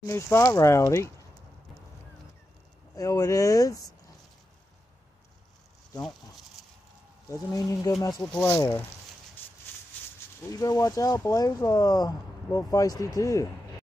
New spot, Rowdy. Oh, it is. Don't. Doesn't mean you can go mess with player. Well, you better watch out. Player's uh, a little feisty too.